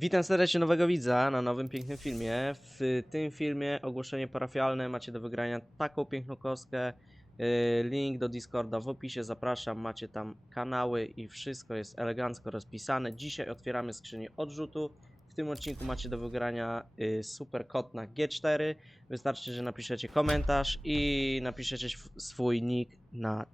Witam serdecznie nowego widza na nowym pięknym filmie. W tym filmie ogłoszenie parafialne macie do wygrania taką piękną kostkę. Yy, Link do Discorda w opisie, zapraszam. Macie tam kanały i wszystko jest elegancko rozpisane. Dzisiaj otwieramy skrzynię odrzutu. W tym odcinku macie do wygrania yy, super kod na G4. Wystarczy, że napiszecie komentarz i napiszecie sw- swój nick na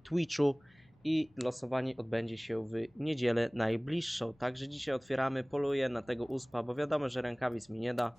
Twitchu i losowanie odbędzie się w niedzielę najbliższą. Także dzisiaj otwieramy, poluję na tego uspa, bo wiadomo, że rękawic mi nie da.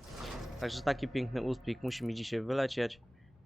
Także taki piękny uspik musi mi dzisiaj wylecieć.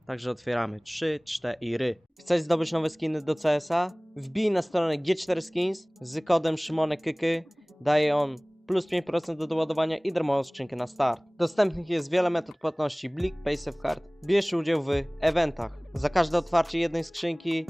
Także otwieramy 3, 4. Chcesz zdobyć nowe skiny do CS-a? Wbij na stronę G4 Skins z kodem Szymonek Kyky. Daje on plus 5% do doładowania i darmową skrzynkę na start. Dostępnych jest wiele metod płatności Blik, PaySafeCard. Bierz udział w eventach. Za każde otwarcie jednej skrzynki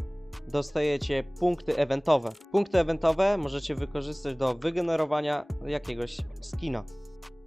dostajecie punkty eventowe. Punkty eventowe możecie wykorzystać do wygenerowania jakiegoś skina.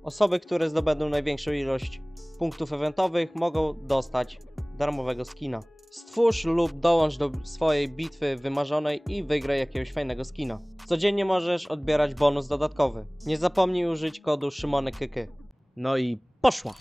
Osoby, które zdobędą największą ilość punktów eventowych, mogą dostać darmowego skina. Stwórz lub dołącz do swojej bitwy wymarzonej i wygraj jakiegoś fajnego skina. Codziennie możesz odbierać bonus dodatkowy. Nie zapomnij użyć kodu SzymonekKyky. No i poszła!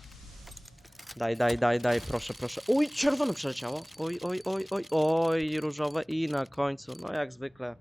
Daj, daj, daj, daj, proszę, proszę. Uj, czerwone przeleciało. Oj, oj, oj, oj, oj, różowe i na końcu. No jak zwykle.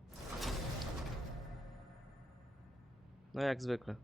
No jak zwykle.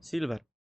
Silver.